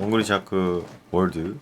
엉그리 샤크 월드.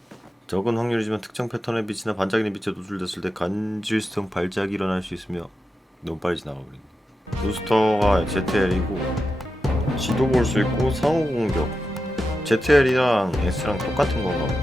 적은 확률이지만 특정 패턴의 빛이나 반짝이는 빛에 노출됐을 때 간질성 발작이 일어날 수 있으며 너무 빨리 지나가버린다 부스터가 ZL이고 지도 볼 수 있고 상호 공격. ZL이랑 S랑 똑같은 건가 봐.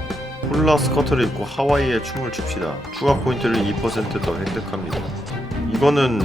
훌라 스커트를 입고 하와이의 춤을 춥시다. 추가 포인트를 2%더 획득합니다. 이거는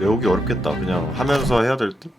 외우기 어렵겠다. 그냥 하면서 해야 될 듯?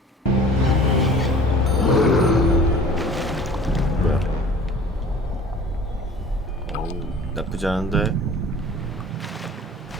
나쁘지 않은데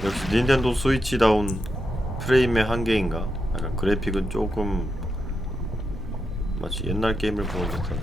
역시 닌텐도 스위치다운 프레임의 한계인가? 약간 그래픽은 조금 마치 옛날 게임을 보는 듯한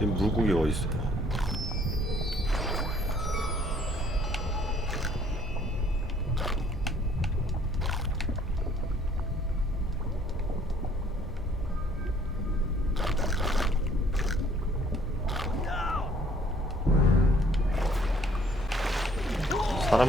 이 물고기가 어딨어?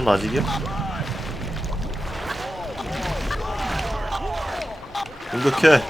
사람은 아직이야? 공격해!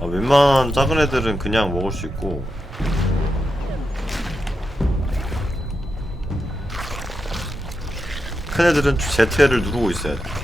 아, 웬만한 작은 애들은 그냥 먹을 수 있고 큰 애들은 ZL을 누르고 있어야 돼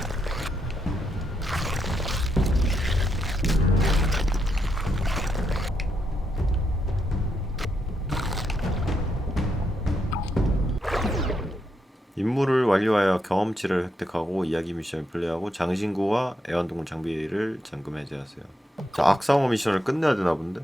완료하여 경험치를 획득하고 이야기 미션을 플레이하고 장신구와 애완동물 장비를 잠금 해제하세요. 자 악상어 미션을 끝내야 되나 본데?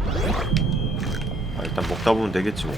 아, 일단 먹다 보면 되겠지 뭐.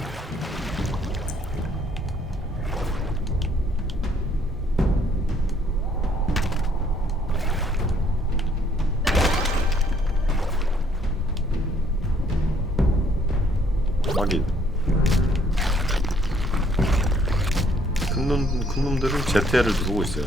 큰 놈, 큰 놈들은 ZL을 누르고 있어요.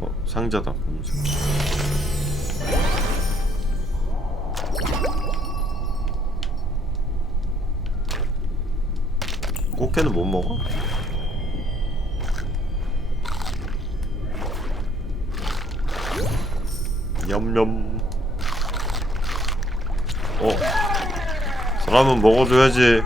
어, 상자다. 꽃게는 못 먹어? 냠냠. 어 사람은 먹어줘야지.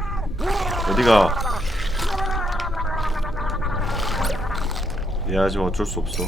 어디가? 이해하지만 어쩔 수 없어.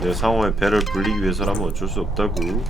내 상호의 배를 불리기 위해서라면 어쩔 수 없다고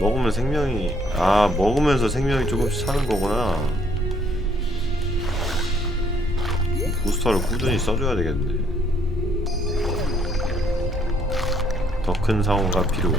먹으면 생명이 아 먹으면서 생명이 조금씩 차는 거구나. 부스터를 꾸준히 써줘야 되겠네. 더 큰 상호가 필요해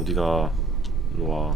어디가? 일로와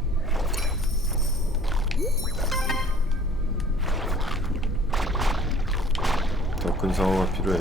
상어가 필요해.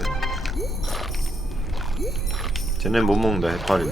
쟤네 못 먹는다 해파리.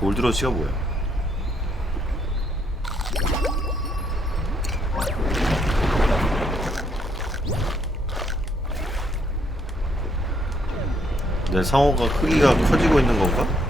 골드러시가 뭐야? 내 상어가 크기가 커지고 있는 건가?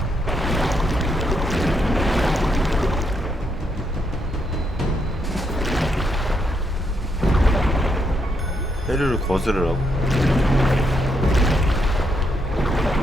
해류를 거스르라고?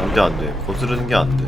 안돼 안돼. 거스르는 게 안돼.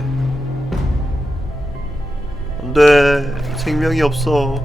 안돼. 생명이 없어.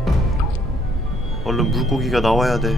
얼른 물고기가 나와야 돼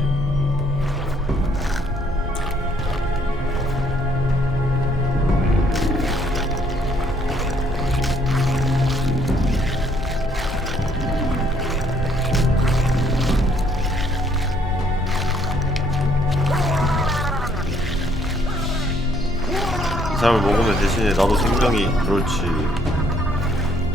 사람을 먹으면 대신에 나도 생명이 그렇지.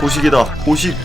보식이다 보식.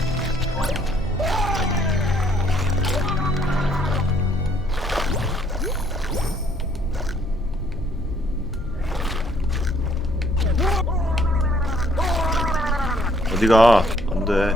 어디가 안돼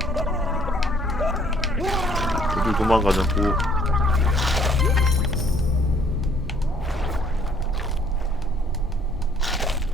어딜 도망가자고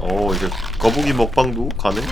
어 이제 거북이 먹방도 가능?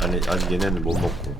아니 아직 얘네는 못 먹고.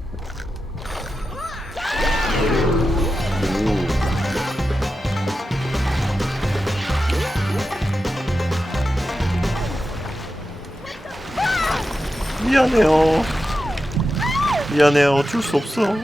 오. 미안해요 미안해요 어쩔 수 없어.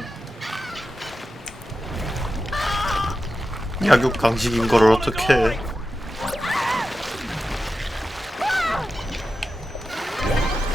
약육 강식인 거를 어떻게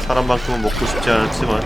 사람만큼은 먹고 싶지 않았지만.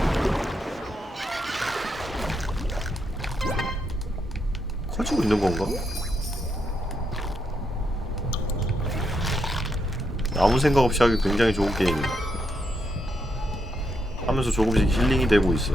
커지고 있는 건가? 아무 생각 없이 하기 굉장히 좋은 게임이야 하면서 조금씩 힐링이 되고 있어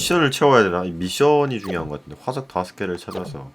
미션을 채워야 되나? 이 미션이 중요한 것 같은데. 화석 다섯 개를 찾아서.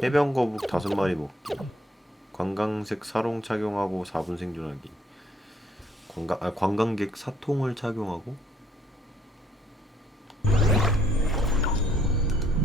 해변 거북 다섯 마리 먹기. 관광색 사롱 착용하고 4분 생존하기. 관광, 아, 관광객 사통을 착용하고?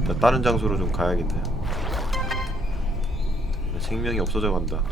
나 다른 장소로 좀 가야겠네. 생명이 없어져 간다.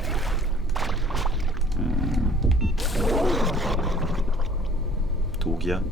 독이야?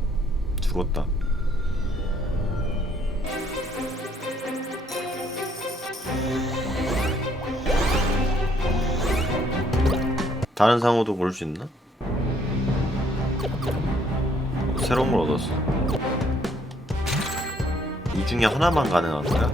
죽었다 다른 상호도 볼 수 있나? 새로운 걸 얻었어. 이 중에 하나만 가능한 거야?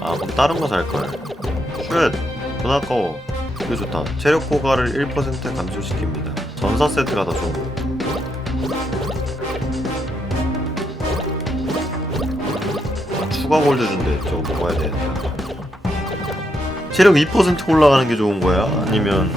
아, 그럼 다른 거 살 걸. 쉣! 돈 아까워. 이거 좋다. 체력 고가를 1% 감소시킵니다. 전사 세트가 더 좋은 거. 아, 추가 골드 준대. 저거 먹어야 되는데. 체력 2% 올라가는 게 좋은 거야? 아니면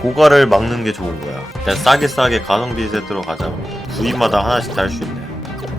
고가를 막는 게 좋은 거야? 일단 싸게 싸게 가성비 세트로 가자. 부위마다 하나씩 달수 있네.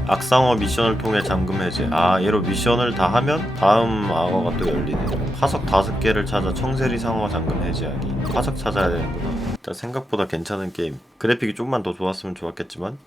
악상어 미션을 통해 잠금 해제. 아, 얘로 미션을 다 하면 다음 악어가 또 열리네. 화석 다섯 개를 찾아 청세리 상어 잠금 해제하기. 화석 찾아야 되는구나. 일단 생각보다 괜찮은 게임. 그래픽이 좀만 더 좋았으면 좋았겠지만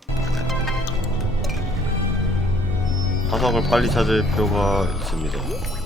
화석을 빨리 찾을 필요가 있습니다.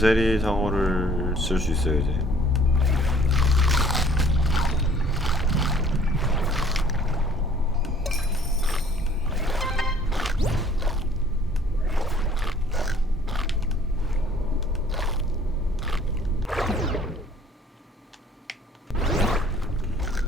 음, 세리 상어를 쓸 수 있어요 이제.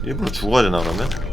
일부러 죽어야 되나 그러면?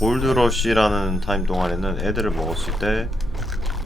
골드러쉬라는 타임 동안에는 애들을 먹었을 때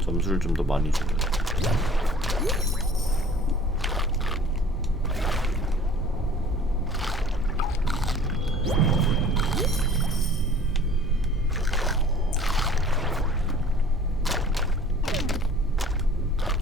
점수를 좀 더 많이 주는.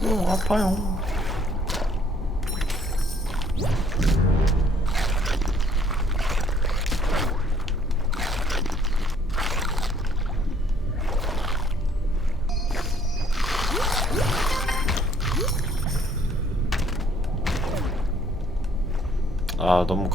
어, 아파요.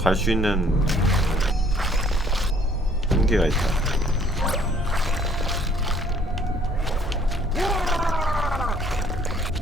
갈 수 있는 한계가 있다.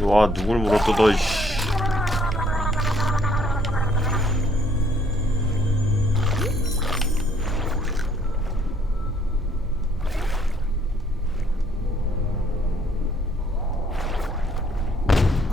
와 누굴 물어뜯어 이씨.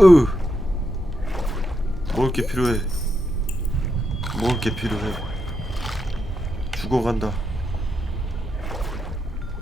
으. 먹을 게 필요해. 먹을 게 필요해. 죽어간다.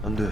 안돼.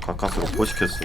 가까스로 포식했어.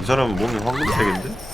이 사람은 몸이 황금색인데?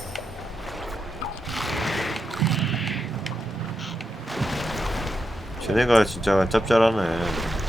쟤네가 진짜 짭짤하네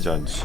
잔치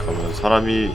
그러면 사람이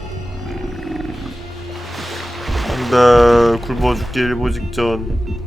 안돼 굶어 죽기 일보 직전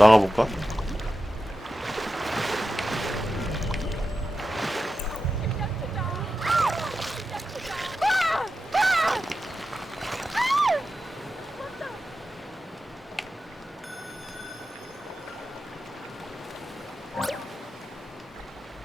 나가볼까?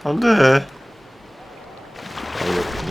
안돼. 아,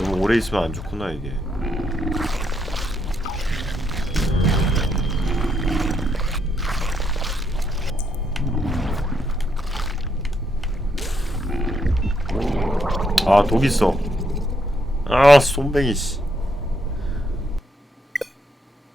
너무 오래 있으면 안 좋구나 이게. 아, 독 있어. 아, 쏨뱅이 씨.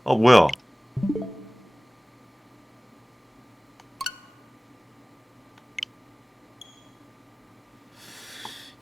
아, 뭐야?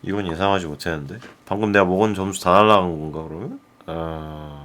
이건 예상하지 못했는데. 방금 내가 먹은 점수 다 날라간 건가 그러면? 아,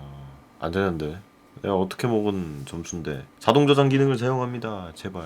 안 되는데. 내가 어떻게 먹은 점수인데. 자동 저장 기능을 사용합니다. 제발.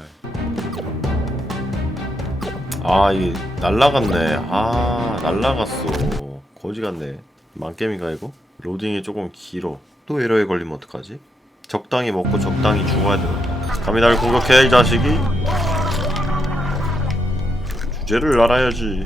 아 이게 날라갔네. 아 날라갔어. 거지 같네. 망게임인가 이거? 로딩이 조금 길어. 또 에러에 걸리면 어떡하지? 적당히 먹고 적당히 죽어야 돼 감히 날 공격해 이 자식이? 주제를 알아야지.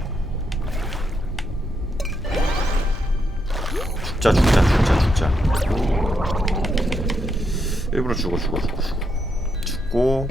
죽자 죽자 죽자 죽자. 일부러 죽어 죽어 죽어 죽어. 죽고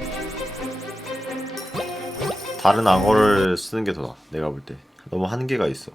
다른 악어를 쓰는 게 더 나아 내가 볼 때. 너무 한계가 있어.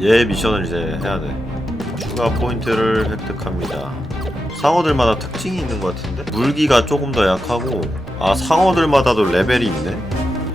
얘 미션을 이제 해야 돼. 추가 포인트를 획득합니다. 상어들마다 특징이 있는 것 같은데? 물기가 조금 더 약하고 아 상어들마다도 레벨이 있네?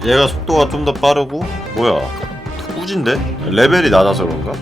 얘가 속도가 좀 더 빠르고 뭐야? 꾸진데? 레벨이 낮아서 그런가?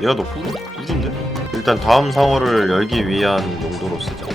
얘가 더 꾸, 꾸진데? 일단 다음 상어를 열기 위한 용도로 쓰자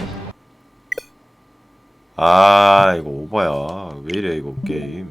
아 이거 오바야. 왜 이래 이거 게임.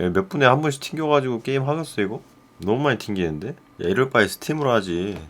야, 몇 분에 한 번씩 튕겨가지고 게임 하겠어 이거? 너무 많이 튕기는데? 야 이럴 바에 스팀으로 하지.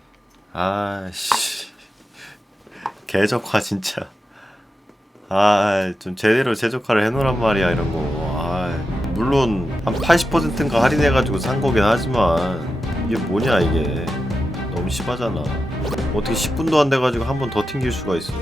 아씨. 개적화 진짜. 아 좀 제대로 제적화를 해놓으란 말이야 이런 거. 아, 물론 한 80%인가 할인해가지고 산 거긴 하지만 이게 뭐냐 이게. 너무 심하잖아. 어떻게 10분도 안 돼가지고 한 번 더 튕길 수가 있어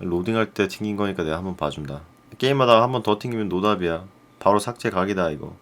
로딩할 때 튕긴 거니까 내가 한번 봐준다. 게임하다가 한번 더 튕기면 노답이야. 바로 삭제 각이다 이거.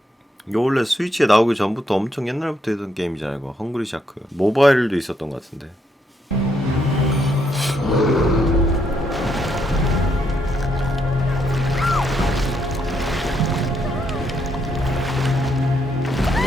이거 원래 스위치에 나오기 전부터 엄청 옛날부터 했던 게임이잖아 이거. 헝그리 샤크. 모바일도 있었던 것 같은데.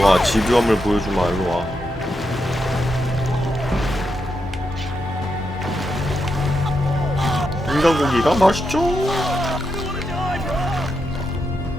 와 집요함을 보여주마 일로 와. 인간고기가 맛있죠.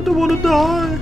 Don't wanna die.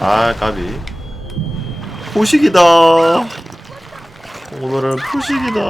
아 까비. 포식이다. 오늘은 포식이다.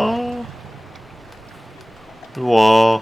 와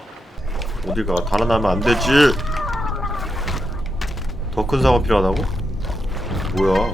어디가 달아나면 안 되지. 더 큰 상어 필요하다고? 뭐야?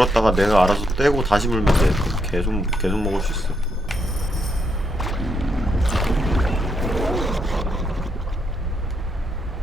물었다가 내가 알아서 떼고 다시 물면 돼. 계속 계속 먹을 수 있어.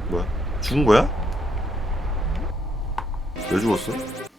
뭐야? 죽은 거야? 왜 죽었어?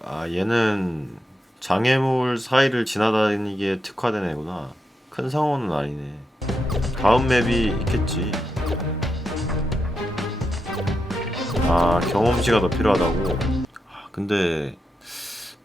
아 얘는 장애물 사이를 지나다니기에 특화된 애구나. 큰 상어는 아니네. 다음 맵이 있겠지. 아 경험치가 더 필요하다고? 아, 근데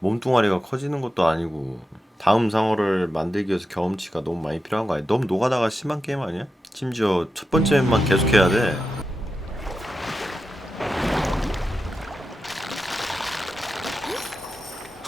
몸뚱아리가 커지는 것도 아니고 다음 상어를 만들기 위해서 경험치가 너무 많이 필요한 거 아니야? 너무 노가다가 심한 게임 아니야? 심지어 첫 번째 맵만 계속해야 돼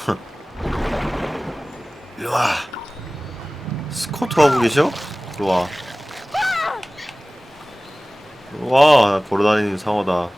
일로와 스쿼트 하고 계셔? 일로와 와 걸어다니는 상어다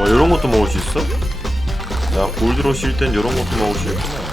와 이런 것도 먹을 수 있어? 야 골드로실 땐 이런 것도 먹을 수 있구나.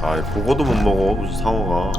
아 그거도 못 먹어 무슨 상어가.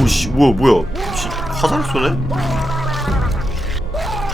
오씨 뭐야 뭐야. 씨, 화살 쏘네?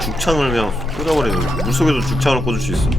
죽창을 그냥 꽂아버리는 거야 물속에도 죽창을 꽂을 수 있어?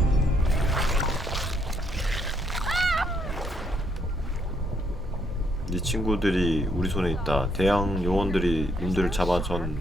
네 친구들이 우리 손에 있다. 대양 요원들이 놈들을 잡아 전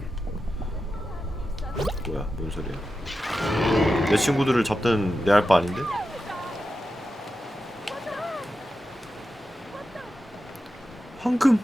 뭐야 뭔 소리야. 내 친구들을 잡든 내 할 바 아닌데? 황금.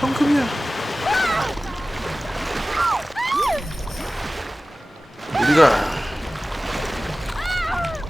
황금이야. 우리가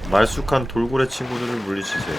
말쑥한 돌고래 친구들을 물리치세요.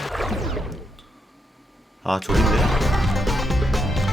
아 저긴데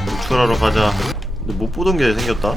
구출하러 가자. 근데 못 보던 게 생겼다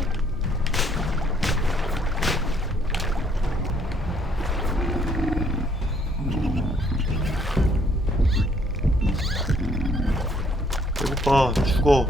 배고파 죽어.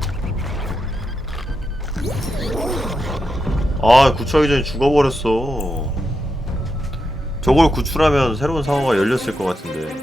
아 구출하기 전에 죽어버렸어. 저걸 구출하면 새로운 상어가 열렸을 것 같은데.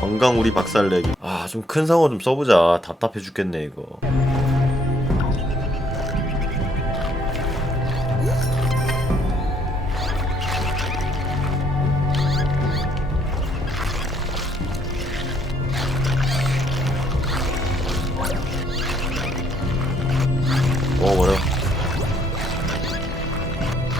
관광우리 박살내기. 아 좀 큰 상어 좀 써보자. 답답해 죽겠네 이거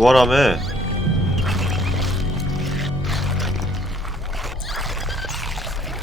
부활하며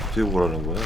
어떻게 부활하는 거야?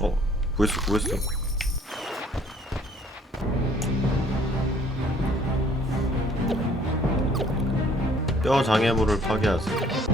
어, 구했어, 구했어. 뼈 장애물을 파괴하세요.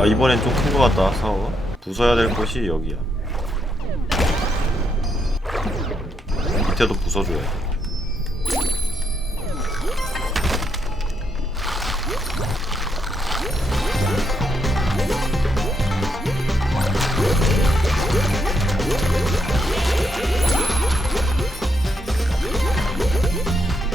야, 이번엔 좀 큰 거 같다, 상어가. 부숴야 될 곳이 여기야. 밑에도 부숴줘야 돼.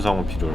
상어 필요해.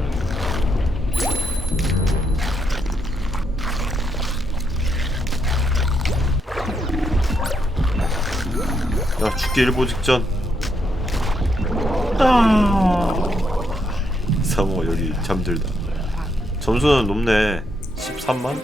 야 죽기 일보 직전. 상어 여기 잠들다. 점수는 높네. 13만?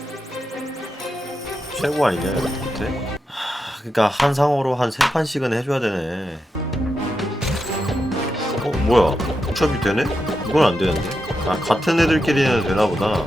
최고 아니냐 밑에? 하, 그러니까 한 상어로 한 세 판씩은 해줘야 되네. 어 뭐야? 숍이 되네? 이건 안 되는데? 아 같은 애들끼리는 되나 보다.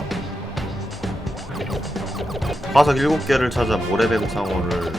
화석 7개를 찾아 모래뱀 상어를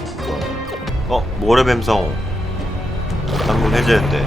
어 모래뱀 상어 방금 해제했대.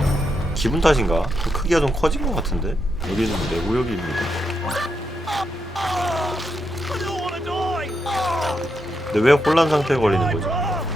기분 탓인가? 그 크기가 좀 커진 것 같은데? 여기는 내 구역입니다. 근데 왜 혼란 상태에 걸리는 거지?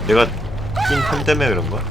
내가 낀템 때문에 그런 거야?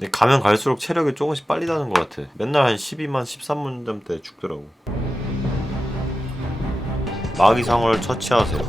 근데 가면 갈수록 체력이 조금씩 빨리 다는 것 같아. 맨날 한 12만, 13만 점대 죽더라고. 마귀 상어를 처치하세요.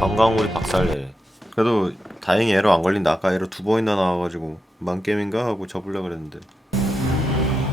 관광우리 박살내. 그래도 다행히 에러 안 걸린다. 아까 에러 두 번이나 나와가지고 만 게임인가 하고 접으려 그랬는데.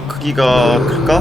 크기가 클까?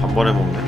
한 번에 먹네.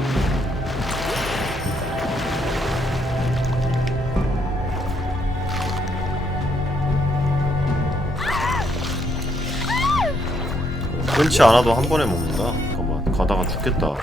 끊지 않아도 한 번에 먹는다. 잠깐만 가다가 죽겠다.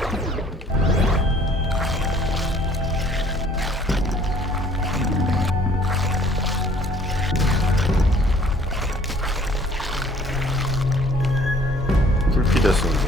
불피 됐어. 이제.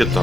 죽겠다.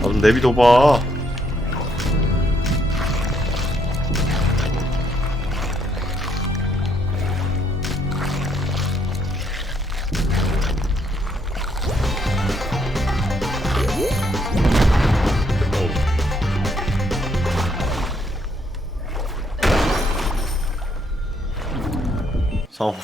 나좀 내비둬봐.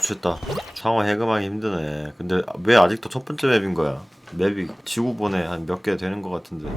후추했다. 상어 해금하기 힘드네. 근데 왜 아직도 첫 번째 맵인 거야? 맵이 지구본에 한 몇 개 되는 것 같은데.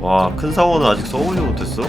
와, 큰 상어는 아직 써보지 못했어.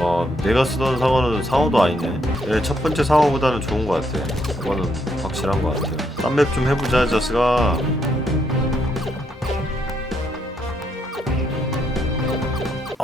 와, 내가 쓰던 상어는 상어도 아니네. 네, 첫 번째 상어보다는 좋은 것 같아. 그거는 확실한 것 같아. 딴 맵 좀 해보자, 자스가.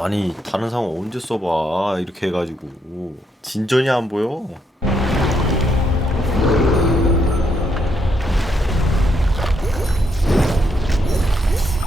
아니 다른 상어 언제 써봐. 이렇게 해가지고. 진전이 안 보여.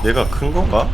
내가 큰 건가?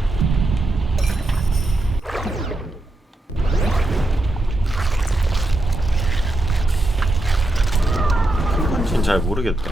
큰 건지는 잘 모르겠다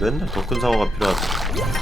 맨날 더 큰 상어가 필요하다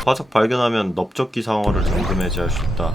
화석 발견하면 넓적기 상어를 잠금 해제할 수 있다.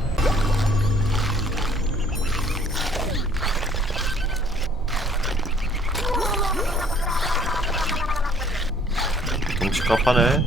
덩치 깝하네.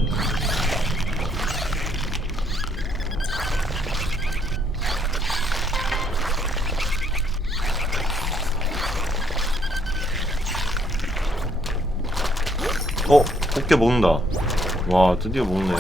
어? 꽃게 먹는다. 와, 드디어 먹네.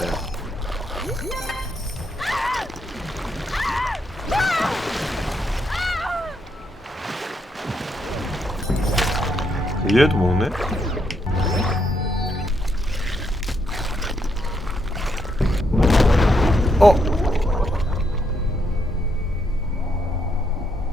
얘도 먹네? 어?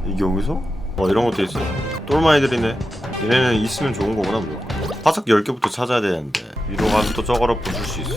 이게 여기서? 어 이런 것도 있어 똘마이들이네 얘네는 있으면 좋은 거구나 무조건 화석 10개부터 찾아야 되는데. 위로 가면 또 저거를 부술 수 있어.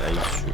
나이스.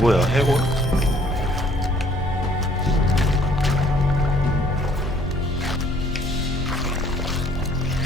뭐야 해골?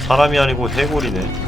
사람이 아니고 해골이네.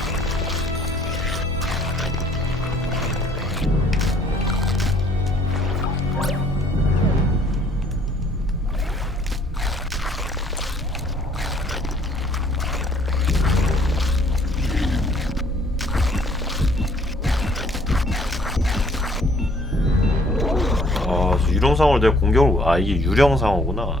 상어를 내가 공격을 아 이게 유령 상어구나.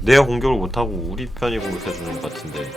내가 공격을 못하고 우리 편이 공격해주는 것 같은데.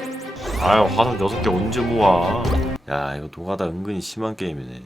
아유 화성 여섯 개 언제 모아? 야 이거 노가다 은근히 심한 게임이네.